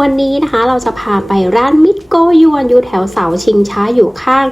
วันนี้นะคะเราจะพาไปร้านมิตโกยวนอยู่แถวเสาชิงช้าอยู่ข้าง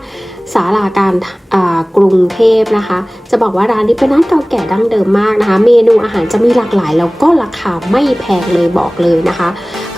ศาลาการอ่ากรุงเทพนะคะ จะบอกว่าร้านนี้เป็นร้านเก่าแก่ดั้งเดิมมากนะคะ เมนูอาหารจะมีหลากหลายแล้วก็ราคาไม่แพงเลยบอกเลยนะคะ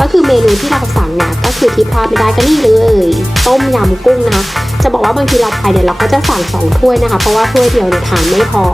ก็คือเมนูที่เราสั่งเนี่ยก็คือที่พลาดไม่ได้ก็นี่เลย ต้มยำกุ้งนะคะ จะบอกว่าบางทีเราไปเนี่ยเราก็จะสั่งสองถ้วยนะคะ เพราะว่าถ้วยเดียวเนี่ยทานไม่พอ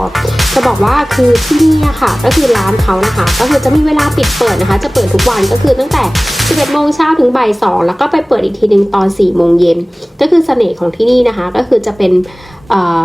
จะบอกว่าคือที่นี่ค่ะ ก็คือร้านเขานะคะ ก็คือจะมีเวลาปิดเปิดนะคะ จะเปิดทุกวันก็คือตั้งแต่ 11โมงเช้าถึงบ่าย2แล้วก็ไปเปิดอีกทีหนึ่งตอน4โมงเย็นก็คือเสน่ห์ของที่นี่นะคะ ก็คือจะเป็นเอ่อ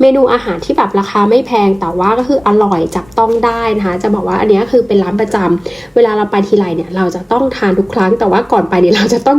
เมนูอาหารที่แบบราคาไม่แพงแต่ว่าก็คืออร่อยจับต้องได้นะคะ จะบอกว่าอันนี้คือเป็นร้านประจำเวลาเราไปทีไรเนี่ยเราจะต้องทานทุกครั้ง แต่ว่าก่อนไปเนี่ยเราจะต้อง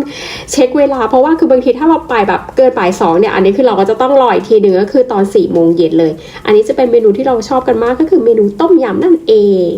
เช็คเวลา เพราะว่าคือบางทีถ้าเราไปแบบเกินบ่ายสองเนี่ยอันนี้คือเราก็จะต้องรออีกทีหนึ่งก็คือตอน4ี่โมงเย็นเลย อันนี้จะเป็นเมนูที่เราชอบกันมากก็คือเมนูต้มยำนั่นเอง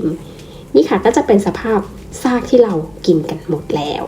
นี่ค่ะก็จะเป็นสภาพซากที่เรากินกันหมดแล้ว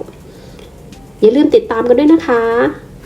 อย่าลืมติดตามกันด้วยนะคะ